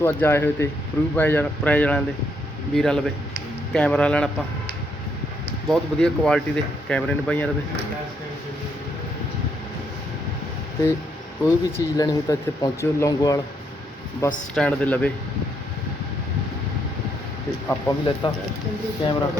ਦੋਸਤੋ ਅੱਜ ਆਏ ਹੋਏ ਤੇ ਫਰੂ ਪਾਏ ਜਾਣ ਪ੍ਰਾਈਜ਼ ਵਾਲਿਆਂ ਦੇ ਵੀਰਾਂ ਲਵੇ, ਕੈਮਰਾ ਲੈਣ ਆਪਾਂ। ਬਹੁਤ ਵਧੀਆ ਕੁਆਲਿਟੀ ਦੇ ਕੈਮਰੇ ਨੇ ਬਾਈਆਂ ਲਵੇ ਤੇ ਕੋਈ ਵੀ ਚੀਜ਼ ਲੈਣੀ ਹੋਵੇ ਤਾਂ ਇੱਥੇ ਪਹੁੰਚਿਓ ਲੌਂਗੋਵਾਲ ਬੱਸ ਸਟੈਂਡ ਦੇ ਲਵੇ। ਤੇ ਆਪਾਂ ਵੀ ਲੈਤਾ ਕੈਮਰਾ।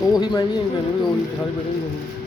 ਉਹੀ ਮੈਂ ਵੀ ਕਹਿੰਦਾ ਉਹੀ ਸਾਰੇ ਬੜੇ ਹੀ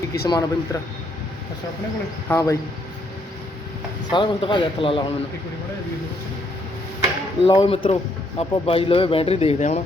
ਕੀ ਕੀ ਸਮਾਨ ਆ ਬਈ ਮਿੱਤਰਾ? ਅੱਛਾ ਆਪਣੇ ਕੋਲੇ? ਹਾਂ ਬਾਈ। ਸਾਰਾ ਕੁਝ ਦਿਖਾ ਦੇ ਹੱਥ ਲਾ ਲਾ ਹੁਣ ਮੈਨੂੰ। ਇੱਕ ਵਾਰੀ ਬੜਾ ਲਓ ਮਿੱਤਰੋ ਆਪਾਂ ਬਾਈ ਲਵੇ ਬੈਟਰੀ ਦੇਖਦੇ ਹਾਂ ਹੁਣ।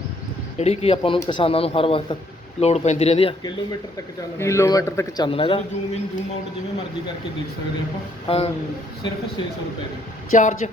ਜਿਹੜੀ ਕਿ ਆਪਾਂ ਨੂੰ ਕਿਸਾਨਾਂ ਨੂੰ ਹਰ ਵਕਤ ਲੋਡ ਪੈਂਦੀ ਰਹਿੰਦੀ ਆ। ਕਿਲੋਮੀਟਰ ਤੱਕ ਚੱਲਣਾ। ਕਿਲੋਮੀਟਰ ਤੱਕ ਚੱਲਣਾ ਇਹਦਾ। ਜ਼ੂਮ ਇਨ ਜ਼ੂਮ ਆਊਟ ਜਿਵੇਂ ਮਰਜ਼ੀ ਕਰਕੇ ਦੇਖ ਸਕਦੇ ਆਪਾਂ। ਹਾਂ। ਸਿਰਫ 600 ਰੁਪਏ ਦੇ। ਚਾਰਜ?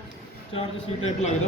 ਚਾਰਜ ਸੀ ਟਾਈਪ ਲੱਗਦਾ।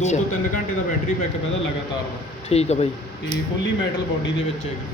2 ਅੱਛਾ। ਤੋਂ 3 ਘੰਟੇ ਦਾ ਬੈਟਰੀ ਬੈਕਅਪ ਇਹਦਾ ਲਗਾਤਾਰ। ਠੀਕ ਆ ਬਾਈ। ਤੇ ਫੁੱਲੀ ਮੈਟਲ ਬਾਡੀ ਦੇ ਵਿੱਚ ਹੈਗੀ।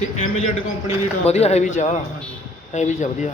ਤੇ MZ ਕੰਪਨੀ ਦੀ ਟਾਰਚ ਵਧੀਆ heavy ਚ ਆ। ਹਾਂਜੀ, ਹੈਵੀ ਚ ਆ ਵਧੀਆ।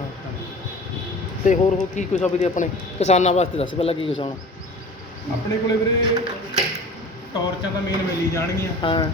ਤੇ ਹੋਰ ਹੋਰ ਕੀ ਕੁਛ ਆ ਆਪਣੇ ਕਿਸਾਨਾਂ ਵਾਸਤੇ ਦੱਸ ਪਹਿਲਾਂ ਕੀ ਕੁਛ ਆਉਣਾ ਆਪਣੇ ਕੋਲੇ ਵੀਰੇ ਟਾਰਚਾਂ ਤਾਂ ਮੇਨ ਮਿਲ ਹੀ ਜਾਣਗੀਆਂ। ਹਾਂ।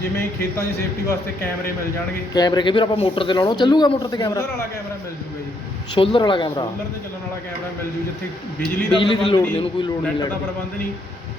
ਜਿਵੇਂ ਖੇਤਾਂ 'ਚ ਸੇਫਟੀ ਵਾਸਤੇ ਕੈਮਰੇ ਮਿਲ ਜਾਣਗੇ। ਕੈਮਰੇ ਕੇ ਵੀਰ ਆਪਾਂ ਮੋਟਰ ਤੇ ਲਾਉਣਾ ਉਹ ਚੱਲੂਗਾ ਮੋਟਰ ਤੇ ਕੈਮਰਾ? ਸੋਲਰ ਵਾਲਾ ਕੈਮਰਾ ਮਿਲ ਜੂਗਾ ਜੀ। ਸ਼ੋਲਡਰ ਵਾਲਾ ਕੈਮਰਾ? ਸੋਲਰ ਤੇ ਚੱਲਣ ਵਾਲਾ ਕੈਮਰਾ ਮਿਲ ਜੂ ਜਿੱਥੇ ਬਿਜਲੀ ਦਾ ਬਿਜਲੀ ਦੀ ਪ੍ਰਬੰਧ ਲੋੜ ਨਹੀਂ, ਉਹਨੂੰ ਕੋਈ ਲੋੜ ਨਹੀਂ ਦਾ ਲੱਗਦੀ। ਪ੍ਰਬੰਧ ਨਹੀਂ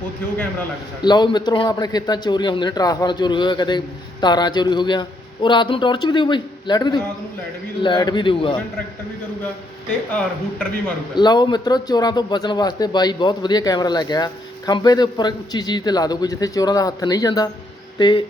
ਉੱਥੇ ਉਹ ਕੈਮਰਾ ਲੱਗ ਸਕਦਾ। ਲਓ ਮਿੱਤਰੋ ਹੁਣ ਆਪਣੇ ਖੇਤਾਂ 'ਚ ਚੋਰੀਆਂ ਹੁੰਦੀਆਂ ਨੇ ਟਰਾਂਸਫਾਰਮਰ ਚੋਰੀ ਹੋਇਆ ਕਦੇ ਤਾਰਾਂ ਚੋਰੀ ਹੋ ਗਿਆ ਉਹ ਰਾਤ ਨੂੰ ਟਾਰਚ ਵੀ ਦਿਓ ਬਾਈ? ਲਾਈਟ ਵੀ ਰਾਤ ਨੂੰ ਲਾਈਟ ਵੀ ਲਾਈਟ ਵੀ ਦੇਊਗਾ। ਟਰੈਕਟਰ ਵੀ ਕਰੂਗਾ ਤੇ ਆਰ ਹੂਟਰ ਵੀ ਮਾਰੂਗਾ। ਲਓ ਮਿੱਤਰੋ ਚੋਰਾਂ ਤੋਂ ਬਚਣ ਵਾਸਤੇ ਬਾਈ ਬਹੁਤ ਵਧੀਆ ਕੈਮਰਾ ਲੈ ਕੇ ਆਇਆ। ਖੰਭੇ ਦੇ ਉੱਪਰ ਉੱਚੀ ਚੀਜ਼ ਤੇ ਲਾ ਦਿਓ ਕੋਈ ਜਿੱਥੇ ਚੋਰਾਂ ਦਾ ਹੱਥ ਨਹੀਂ ਜਾਂਦਾ। ਤੇ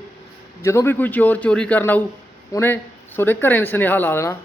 ਜਦੋਂ ਵੀ ਕੋਈ ਚੋਰ ਚੋਰੀ ਕਰਨ ਆਊ ਉਹਨੇ ਤੁਹਾਡੇ ਘਰੇ ਸੁਨੇਹਾ ਲਾ ਦੇਣਾ।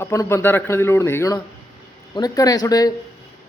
ਆਪਾਂ ਨੂੰ ਬੰਦਾ ਰੱਖਣ ਦੀ ਲੋੜ ਨਹੀਂ ਹੈਗੀ ਹੁਣ। ਉਹਨੇ ਘਰੇ ਤੁਹਾਡੇ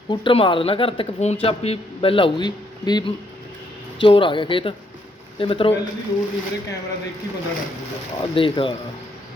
ਹੂਟਰ ਮਾਰ ਦੇਣਾ। ਘਰ ਤੱਕ ਫੋਨ 'ਚ ਆਪੀ ਬੈਲ ਆਊਗੀ ਵੀ ਚੋਰ ਆ ਗਿਆ ਖੇਤ। ਤੇ ਮਿੱਤਰੋ ਬਿੱਲ ਦੀ ਲੋੜ ਨਹੀਂ ਵੀਰੇ ਕੈਮਰਾ ਦੇਖ ਕੇ ਹੀ ਬੰਦਾ ਕਰ ਦੂਗਾ ਆ ਦੇਖ।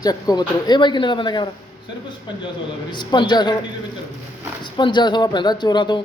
ਚੱਕੋ ਮਿੱਤਰੋ। ਇਹ ਬਾਈ ਕਿੰਨੇ ਦਾ ਪੈਂਦਾ ਕੈਮਰਾ ਸਿਰਫ 5500 ਦਾ ਵੀਰੇ। 5500 Guarantee ਦੇ ਵਿੱਚ ਰਹੂਗਾ 5500 ਦਾ ਪੈਂਦਾ ਚੋਰਾਂ ਤੋਂ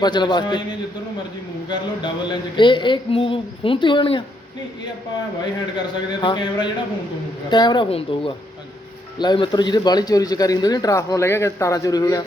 ਬਚਣ ਵਾਸਤੇ। ਆਈਆਂ ਜਿੱਧਰ ਨੂੰ ਮਰਜ਼ੀ ਮੂਵ ਕਰ ਲਓ ਡਬਲ ਲੈਂਜ ਇਹ ਇੱਕ ਮੂਵ ਫੋਨ ਤੇ ਹੋ ਜਾਣਗੀਆਂ? ਨਹੀਂ ਇਹ ਆਪਾਂ ਵਾਈ ਹੈਂਡ ਕਰ ਸਕਦੇ ਹਾਂ। ਹਾਂ। ਤੇ ਕੈਮਰਾ ਜਿਹੜਾ ਫੋਨ ਤੋਂ ਮੂਵ ਕਰ ਕੈਮਰਾ ਫੋਨ ਤੋਂ ਹੋਊਗਾ। ਹਾਂਜੀ। ਲੈ ਵੀ ਮਿੱਤਰੋ ਜਿਹਦੇ ਬਾਲੀ ਚੋਰੀ ਚਕਾਰੀ ਹੁੰਦੀ ਨੇ ਟਰਾਂਸਫਾਰਮਰ ਲੈ ਗਿਆ ਤਾਰਾਂ ਚੋਰੀ ਹੋ ਗਿਆ।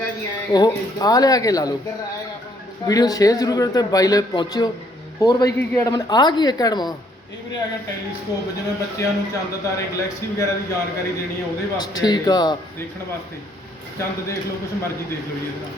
ਉਹ ਆ ਲਿਆ ਕੇ ਲਾ ਲਓ। ਵੀਡੀਓ ਸ਼ੇਅਰ ਜ਼ਰੂਰ ਕਰੋ ਤੇ ਬਾਈ ਲੈ ਪਹੁੰਚਿਓ। ਹੋਰ ਬਾਈ ਕੀ ਕੀ ਐਡਮ ਨੇ? ਆ ਕੀ ਇੱਕ ਆ ਇਹ ਵੀਰੇ ਆ ਗਿਆ ਟੈਲੀਸਕੋਪ ਜਿਵੇਂ ਬੱਚਿਆਂ ਨੂੰ ਚੰਦ ਤਾਰੇ ਗਲੈਕਸੀ ਵਗੈਰਾ ਦੀ ਜਾਣਕਾਰੀ ਦੇਣੀ ਹੈ ਉਹਦੇ ਵਾਸਤੇ ਠੀਕ ਆ। ਦੇਖਣ ਵਾਸਤੇ। ਚੰਦ ਦੇਖ ਲਓ ਕੁਝ ਮਰਜ਼ੀ ਦੇਖ ਲਓ ਜੀ ਇਹਦੇ।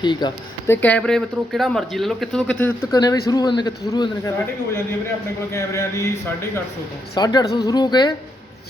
ਠੀਕ ਆ। ਤੇ ਕੈਮਰੇ ਮਿੱਤਰੋ ਕਿਹੜਾ ਮਰਜ਼ੀ ਲੈ ਲਓ ਕਿੱਥੋਂ ਤੋਂ ਕਿੱਥੇ ਤੱਕ ਨੇ ਬਈ ਸ਼ੁਰੂ ਹੁੰਦੇ ਨੇ ਕਿੱਥੋਂ ਸ਼ੁਰੂ ਹੁੰਦੇ ਨੇ ਕੈਮਰੇ? ਸਟਾਰਟਿੰਗ ਹੋ ਜਾਂਦੀ ਹੈ ਵੀਰੇ ਆਪਣੇ ਕੋਲ ਕੈਮਰਿਆਂ ਦੀ 850 ਤੋਂ। 850 ਸ਼ੁਰੂ ਹੋ ਕੇ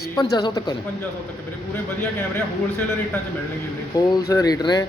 5500 ਤੱਕ ਨੇ। 5500 ਤੱਕ ਵੀਰੇ ਪੂਰੇ ਵਧੀਆ ਕੈਮਰੇ ਹੋਲਸੇਲ ਰੇਟਾਂ 'ਚ ਮਿਲਣਗੇ ਵੀਰੇ। ਹੋਲਸੇਲ ਰੇਟ ਨੇ।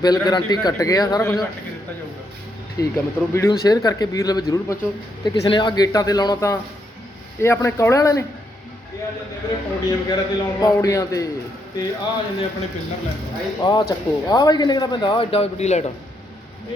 ਬਿੱਲ ਗਾਰੰਟੀ ਕੱਟ ਗਿਆ ਸਾਰਾ ਕੁਝ ਠੀਕ ਆ ਮਿੱਤਰੋ ਵੀਡੀਓ ਨੂੰ ਸ਼ੇਅਰ ਕਰਕੇ ਵੀਰ ਲਵੇ ਜਰੂਰ ਪਹੁੰਚੋ। ਤੇ ਕਿਸੇ ਨੇ ਆ ਗੇਟਾਂ ਤੇ ਲਾਉਣਾ ਤਾਂ ਇਹ ਆਪਣੇ ਕੌਲੇ ਵਾਲੇ ਨੇ? ਇਹ ਆ ਜਾਂਦੇ ਵੀਰੇ ਪੌੜੀਆਂ ਵਗੈਰਾ ਤੇ ਲਾਉਣ ਪੌੜੀਆਂ ਤੇ। ਤੇ ਆ ਆ ਜਾਂਦੇ ਆਪਣੇ ਪਿੱਲਰ ਲੈਣ ਆਹ ਚੱਕੋ ਆਹ ਬਾਈ ਕਿੰਨੇ ਕੁ ਦਾ ਪੈਂਦਾ? ਆ ਏਡਾ ਵੱਡੀ ਲਾਈਟ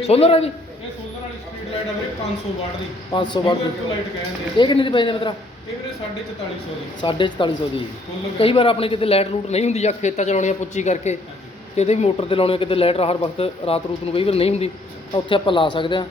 ਸੋਲਰ ਹੈ ਜੀ ਇਹ ਸੋਲਰ ਵਾਲੀ ਸਪੀਡ ਲਾਈਟ ਆ ਵੀਰੇ 500 ਵਾਟ ਦੀ। 500 ਵਾਟ ਦੀ। ਲਾਈਟ ਕਹਿੰਦੇ ਆ ਇਹ ਕਿੰਨੀ ਦੀ ਪੈਂਦੀ ਮਿੱਤਰਾ? ਇਹ ਵੀਰੇ 4450 ਦੀ। 450 ਦੀ। ਫੁੱਲ ਕਈ ਵਾਰ ਆਪਣੇ ਕਿਤੇ ਲਾਈਟ ਲੂਟ ਨਹੀਂ ਹੁੰਦੀ ਜਾਂ ਖੇਤਾਂ ਆ ਪੁੱਚੀ ਕਰਕੇ। ਕਿਤੇ ਵੀ ਮੋਟਰ ਤੇ ਲਾਉਣੀ ਆ ਕਿਤੇ ਲਾਈਟ ਹਰ ਵਕਤ ਰਾਤ ਰੂਤ ਨੂੰ ਕਈ ਵਾਰ ਨਹੀਂ ਹੁੰਦੀ ਤਾਂ ਉੱਥੇ ਆਪਾਂ ਲਾ ਸਕਦੇ ਆ।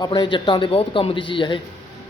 ਆਪਣੇ ਜੱਟਾਂ ਦੇ ਬਹੁਤ ਕੰਮ ਦੀ ਚੀਜ਼ ਆ ਇਹ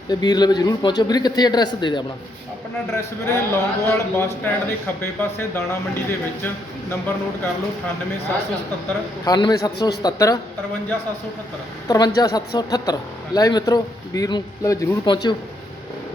ਤੇ ਵੀਰ ਲਵੇ ਜਰੂਰ ਪਹੁੰਚੋ। ਵੀਰੇ ਕਿੱਥੇ ਐਡਰੈਸ ਦੇ ਦੇ ਆਪਣਾ? ਆਪਣਾ ਐਡਰੈਸ ਵੀਰੇ ਲੌਂਗੋਵਾਲ ਬੱਸ ਸਟੈਂਡ ਦੇ ਖੱਬੇ ਪਾਸੇ ਦਾਣਾ ਮੰਡੀ ਦੇ ਵਿੱਚ। ਨੰਬਰ ਨੋਟ ਕਰ ਲਓ 98777 98777 53778 53778 ਲੈ ਵੀ ਮਿੱਤਰੋ ਵੀਰ ਨੂੰ ਲਵੇ ਜਰੂਰ ਪਹੁੰਚਿਓ।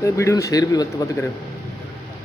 ਤੇ ਵੀਡੀਓ ਨੂੰ ਸ਼ੇਅਰ ਵੀ ਵੱਧ ਤੋਂ ਵੱਧ ਕਰਿਓ।